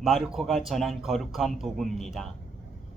마르코가 전한 거룩한 복음입니다.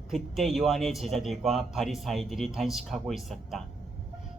그때 요한의 제자들과 바리사이들이 단식하고 있었다.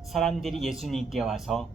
사람들이 예수님께 와서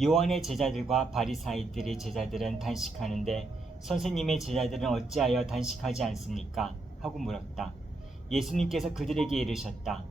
요한의 제자들과 바리사이들의 제자들은 단식하는데 선생님의 제자들은 어찌하여 단식하지 않습니까? 하고 물었다. 예수님께서 그들에게 이르셨다.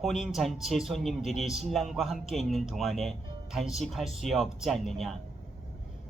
혼인 잔치의 손님들이 신랑과 함께 있는 동안에 단식할 수야 없지 않느냐?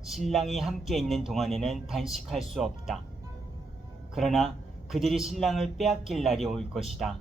신랑이 함께 있는 동안에는 단식할 수 없다. 그러나 그들이 신랑을 빼앗길 날이 올 것이다.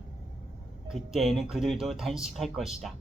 그때에는 그들도 단식할 것이다.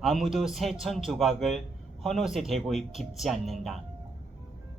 아무도 새 천 조각을 헌옷에 대고 입지 않는다.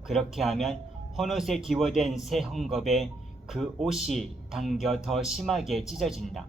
그렇게 하면 헌옷에 기워된 새 헝겊에 그 옷이 당겨 더 심하게 찢어진다.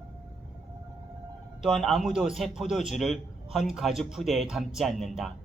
또한 아무도 새 포도주를 헌 가죽 부대에 담지 않는다.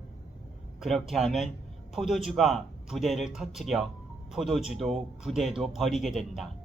그렇게 하면 포도주가 부대를 터뜨려 포도주도 부대도 버리게 된다.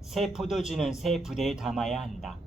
새 포도주는 새 부대에 담아야 한다.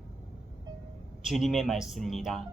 주님의 말씀입니다.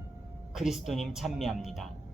그리스도님 찬미합니다.